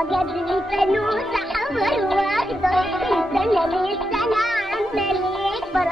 بابا جاب لي فانوس حمر واخضر سنة للسنة عمال يكبر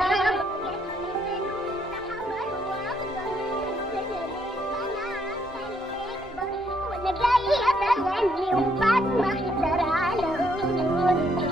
جاية بغني وبعد ما احضر على عود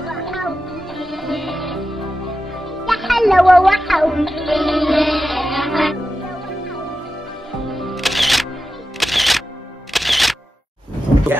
وحوي يا حلاوة وحوي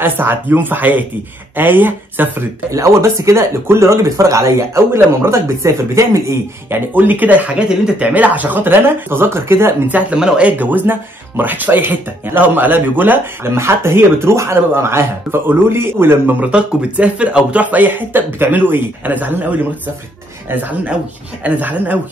أسعد يوم في حياتي. آية سافرت الأول بس كده لكل راجل بيتفرج عليا. أول لما مراتك بتسافر بتعمل إيه؟ يعني قول لي كده الحاجات اللي أنت بتعملها عشان خاطر أنا تذكر كده من ساعة لما أنا وايه اتجوزنا ما راحتش في أي حتة. يعني لا هم قالها بيقول لها لما حتى هي بتروح أنا ببقى معاها. فقولوا لي ولما مراتكم بتسافر أو بتروح في أي حتة بتعملوا إيه؟ أنا زعلان قوي اللي مراتي سافرت. أنا زعلان قوي أنا زعلان قوي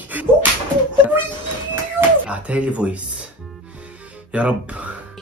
بعتها لي فويس يا رب.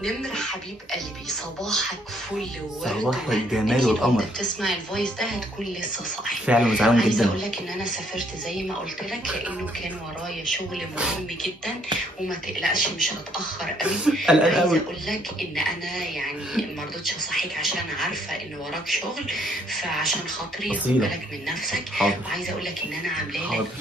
نمر حبيب قلبي صباحك فل وورد صباح. الجمال والقمر. وأنت بتسمع ال voice ده هتكون لسه صاحي فعلا زعلان عايزة جدا أقول لك إن أنا سافرت زي ما قلت لك لأنه كان ورايا شغل مهم جدا وما تقلقش مش هتأخر قوي عايزة قوي أقول لك إن أنا يعني ما رضيتش اصحيك عشان عارفة إن وراك شغل فعشان خاطري خد. بالك من نفسك وعايزه أقول لك إن أنا عاملة. لك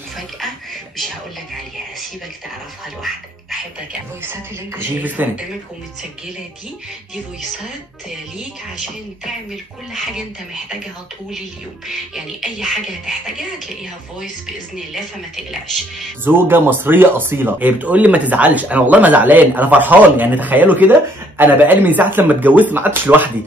مفاجأة مش هقول لك عليها هسيبك تعرفها لوحدك بحبك الفويسات اللي أنت شايفها. قدامك ومتسجلة دي. دي فويسات ليك عشان تعمل كل حاجة أنت محتاجها طول اليوم. يعني أي حاجة هتحتاجها هتلاقيها voice بإذن الله فما تقلقش. زوجة مصرية أصيلة. هي بتقول لي ما تزعلش. أنا والله ما زعلان. أنا فرحان. يعني تخيلوا كده أنا بقالي من ساعة لما اتجوزت ما قعدتش لوحدي.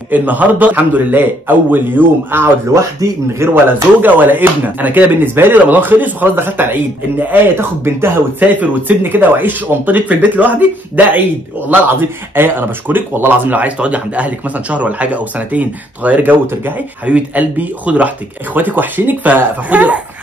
النهاردة الحمد لله أول يوم أقعد لوحدي من غير ولا زوجة ولا ابنة. أنا كده بالنسبة لي رمضان خلص وخلاص دخلت على العيد. إن آية تاخد بنتها وتسافر وتسيبني كده وأعيش وانطلق في البيت لوحدي ده عيد والله العظيم آية أنا بشكرك والله العظيم لو عايز تقعدي عند أهلك مثلا شهر ولا حاجة أو سنتين تغيري جو وترجعي حبيبة قلبي خد راحتك إخواتك وحشينك ف- فخدي راحتك.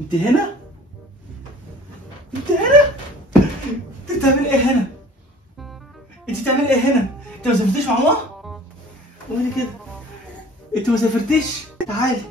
أنت هنا؟ أنت هنا؟ أنت بتعمل إيه هنا؟ أنت بتعمل إيه هنا؟ أنت ما سافرتيش مع ماما؟ قولي كده أنت ما سافرتيش؟ تعالي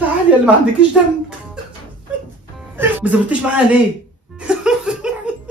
تعالي يا اللي ما عندكيش دم. ما سافرتيش معاها ليه؟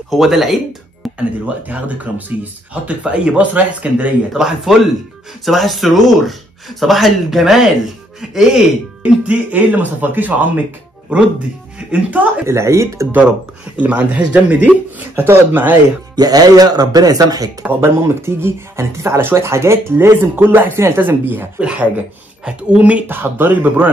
هو ده العيد؟ أنا دلوقتي هاخدك رمسيس احطك في أي باص رايح اسكندرية. صباح الفل صباح السرور صباح الجمال. إيه؟ أنت إيه اللي ما سافركيش مع أمك ردي أنت؟ العيد اتضرب. اللي ما عندهاش دم دي هتقعد معايا. يا آية ربنا يسامحك. عقبال ما أمك تيجي هنتفق على شوية حاجات لازم كل واحد فينا يلتزم بيها. اول حاجة هتقومي تحضري الببرونه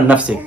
لنفسك.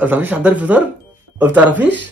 ما بتعرفيش تحضري فطار ما بتعرفيش؟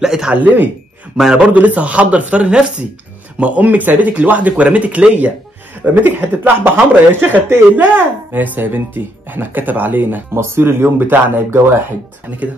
لا اتعلمي. ما أنا برضو لسه هحضر فطار لنفسي. ما أمك سايبتك لوحدك ورميتك ليا. رميتك حتة لحمة حمراء يا شيخة اتقي الله بس يا بنتي. إحنا اتكتب علينا. مصير اليوم بتاعنا يبقى واحد. يعني كده.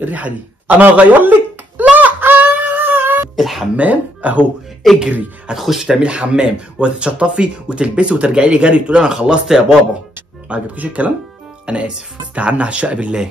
الريحة دي. أنا هغير لك لا الحمام. أهو اجري. هتخش تعملي حمام وتتشطفي وتلبسي وترجعي لي جري تقولي أنا خلصت يا بابا. ما عجبكيش الكلام؟ أنا آسف. استعنا على الشقة بالله.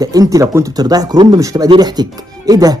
ده انت لو كنت بترضعي كرنب مش هتبقى دي ريحتك. إيه ده؟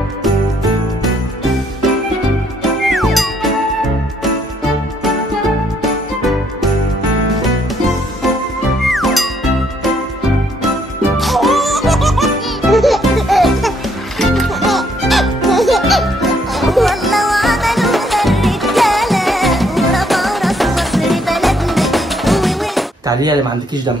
تعالي اللي ما عندكيش دم.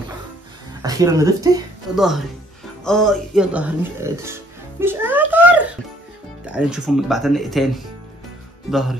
أخيرا نضفتي؟ ظهري. آه يا ظهري مش قادر. مش قادر. تعالي نشوف أمك بعتلنا إيه تاني. ظهري.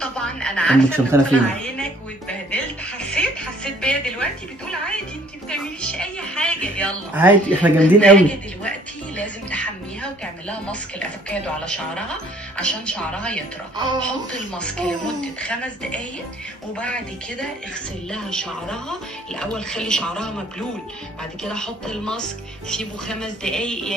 طبعا أنا عارفة ان؟ عينك واتبهدلت. حسيت حسيت بيا دلوقتي بتقول عادي أنت بتعمليش أي حاجة. يلا. عادي إحنا جامدين قوي دلوقتي لازم تحميها وتعملها ماسك الأفوكادو على شعرها. عشان شعرها يطرى. حط الماسك لمدة خمس دقايق وبعد كده اغسل لها شعرها. الأول خلي شعرها مبلول بعد كده حط الماسك سيبه خمس دقايق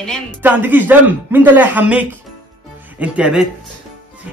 ينام. انت ما عندكيش دم؟ مين ده اللي هيحميكي انت يا بت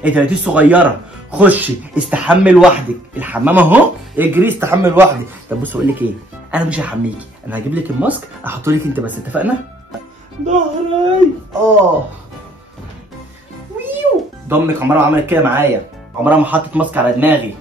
انت بنتي صغيره خشي استحمي لوحدك الحمام اهو اجري استحمي لوحدك طب بص أقول لك إيه؟ أنا مش هحميكي أنا هجيب لك الماسك احطه لك انت بس اتفقنا؟ ظهري. آه. أمك عمرها ما عملت كده معايا. عمرها ما حطت mask على دماغي.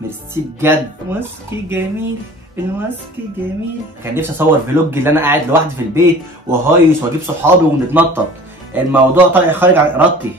ميرسي بجد. mask جميل ال mask جميل. كان نفسي اصور vlog اللي أنا قاعد لوحدي في البيت وهايص واجيب صحابي ونتنطط. الموضوع طالع خارج عن ارادتي.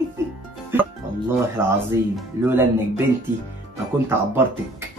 والله العظيم لولا انك بنتي ما كنت عبرتك.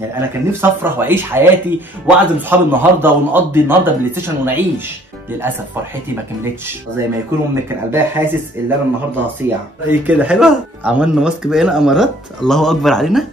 يعني أنا كان نفسي أفرح وأعيش حياتي واعزم صحابي النهارده ونقضي النهارده بلاي ستيشن ونعيش. للأسف فرحتي ما كملتش. زي ما يكون أمك كان قلبها حاسس إن أنا النهارده هصيع. إيه كده حلوة؟ عملنا ماسك بقينا أمارات. الله أكبر علينا.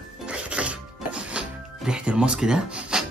ريحة الماسك ده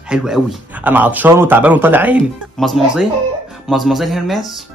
حلو قوي أنا عطشان وتعبان وطالع عيني. مزمزيل مزمزيل هرماس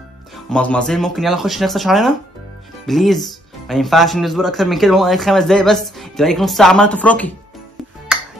مزمزيل ممكن يلا نخش نغسل شعرنا. please. ما ينفعش نصبر أكتر من كده. قالت خمس دقايق بس. انت بقالك نص ساعة عماله تفركي.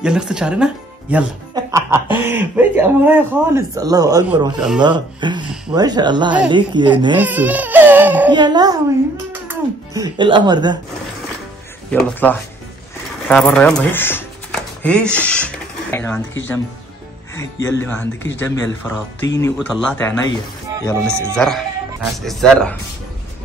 يلا نغسل شعرنا. يلا. بقيتي امرايه خالص. الله أكبر ما شاء الله. ما شاء الله عليك يا ناس يا لهوي. إيه القمر ده؟ يلا اطلعي. تعالى بره يلا هش. هش. اللي ما عندكيش دم. يا اللي ما عندكيش دم يا اللي فرطتيني وطلعت عينيا. يلا نسقي الزرع. نسقي الزرع.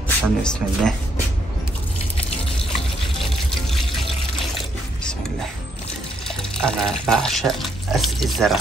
استنى بسم الله. بسم الله. أنا بعشق أسقي الزرع.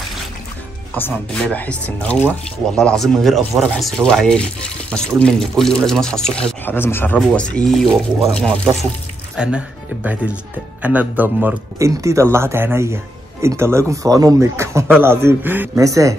قسما بالله بحس إن هو والله العظيم من غير افوره بحس إن هو عيالي مسؤول مني كل يوم لازم أصحى الصبح لازم أشربه وأسقيه وأنضفه. أنا اتبهدلت. أنا اتدمرت. انت طلعت عينيا. أنت الله يكون في عون أمك. والله العظيم. مساء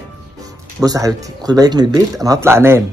بص يا حبيبتي خد بالك من البيت أنا هطلع أنام.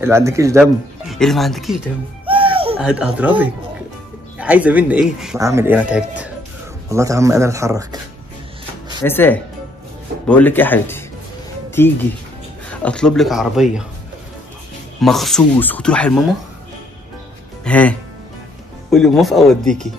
اللي ما عندكيش دم. اللي ما عندكيش دم. هضربك. عايزة مني إيه؟ أعمل إيه؟ أنا تعبت. والله تعالى ما قادر اتحرك مساء بقول لك إيه يا حبيبتي؟ تيجي أطلب لك عربية مخصوص وتروحي لماما ها. قولي موافقه أوديكي.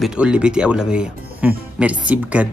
بتقول لي بيتي أولى بيا. ميرسي بجد.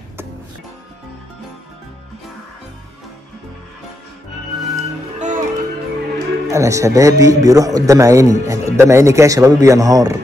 أنا شبابي بيروح قدام عيني يعني قدام عيني كده شبابي بينهار.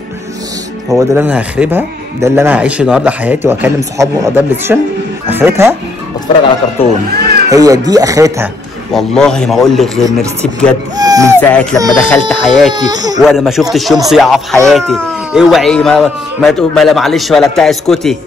هو ده اللي أنا هخربها ده اللي أنا هعيش النهارده حياتي وأكلم صحابي وقدام بلاي ستيشن آخرتها بتفرج على كرتون. هي دي آخرتها. والله ما أقول لك غير ميرسي بجد من ساعة لما دخلت حياتي وأنا ما شفتش يوم صياعة في حياتي. اوعي ما ما تقول ما لا معلش ولا بتاع اسكتي.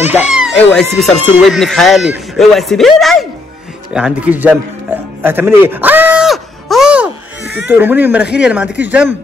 انت اوعي سيبي صرصور ودني في حالي. اوعي سيبيني ما عندكيش دم هتعملي إيه؟ آه! آه! تقرموني من مناخيري أنا ما عندكيش دم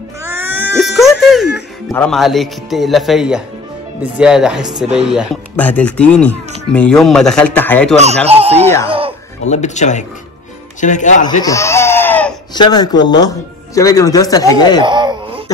اسكتي. حرام عليك تقلى فيا بزيادة حس بيا. بهدلتيني من يوم ما دخلت حياتي وأنا مش عارف أصيع. والله البنت شبهك. شبهك قوي على فكرة. شبهك والله. شبهك لما جوزت الحجاب.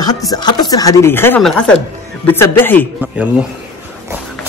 حتى حتى في الحديدي خايفة من الحسد. بتسبحي. يلا.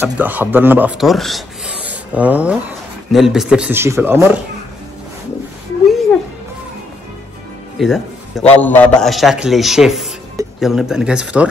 أبدأ أحضر لنا بقى فطار آه. نلبس لبس الشيف القمر. إيه ده؟ والله بقى شكل الشيف يلا نبدأ نجهز فطار.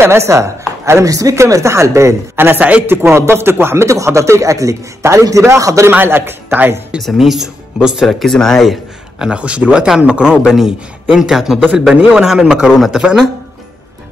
مسا أنا مش هسيبك كده مرتاحة البال. أنا ساعدتك ونضفتك وحميتك وحضرت لك أكلك. تعالي انت بقى حضري معايا الأكل. تعالي. سميسو بص ركزي معايا. أنا هخش دلوقتي أعمل مكرونة وبانيه. انت هتنضفي البانيه وأنا هعمل مكرونة اتفقنا؟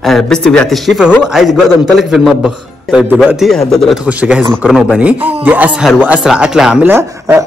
أنا لبست بتاعت الشيف أهو. عايزك بقى انطلق في المطبخ. طيب دلوقتي هبدأ دلوقتي أخش أجهز مكرونة وبانيه. دي أسهل وأسرع أكلة هعملها. أه.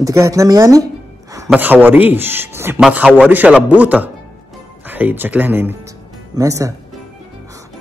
انت كده هتنامي يعني؟ ما تحوريش. ما تحوريش يا لبوطة. حيد شكلها نامت. ماسة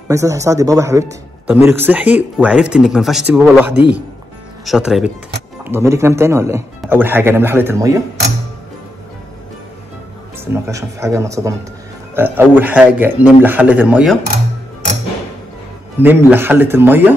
ماسة هساعدي بابا يا حبيبتي. ضميرك صحي وعرفت انك ما ينفعش تسيبي بابا لوحديه شاطره يا بت. ضميرك نام تاني ولا إيه؟ أول حاجة نعمل حله المية. استنى عشان في حاجة أنا اتصدمت. أول حاجة نملى حله المية. نملى حله المية.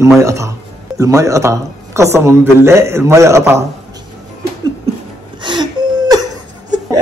المية قطعة. المية قطعة. قسما بالله المية قطعة.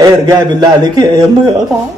إيه ارجعي بالله عليك. يا الميه قطعة.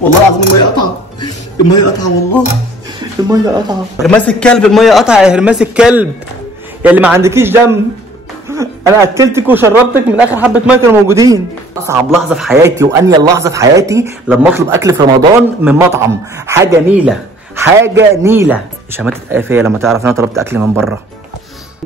والله العظيم الميه قطعة. الميه قطعة والله. الميه قطعة. هرماس الكلب الميه قطعه يا هرماس الكلب. يا اللي ما عندكيش دم. أنا اكلتك وشربتك من آخر حبة مية كانوا موجودين. أصعب لحظة في حياتي وأنيل لحظة في حياتي لما أطلب أكل في رمضان من مطعم. حاجة نيلة. حاجة نيلة. شماتة فيا لما تعرف إن أنا طلبت أكل من بره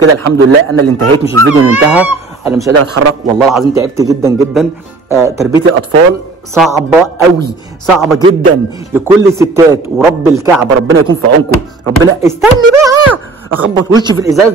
كده الحمد لله أنا اللي انتهيت مش الفيديو اللي انتهى. أنا مش قادر اتحرك والله العظيم تعبت جدا جدا. آه تربية الاطفال صعبة قوي صعبة جدا لكل الستات ورب الكعبة ربنا يكون في عونكم. ربنا استني بقى اخبط وشي في الازاز.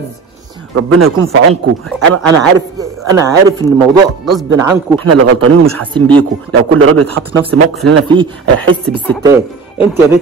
ربنا يكون في عونكم. أنا أنا عارف أنا عارف ان الموضوع غصب عنكم إحنا اللي غلطانين ومش حاسين بيكم. لو كل راجل اتحط في نفس الموقف اللي أنا فيه هيحس بالستات. انت يا بت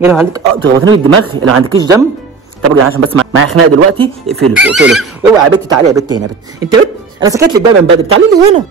يعني عندك آه تخبطيني بالدماغ؟ لو ما عندكيش دم؟ طب يا عشان بس معايا خناقة دلوقتي اقفلوا اقفلوا. اوعى يا بت تعالي يا بت هنا يا بت انت بت أنا سكت لك بقى من بدري. تعالي لي هنا.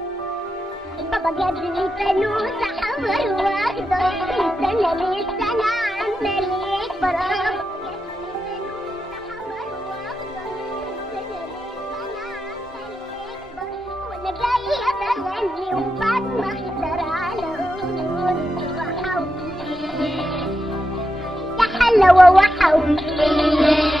وحوي يا حلاوه وحوي